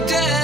me down.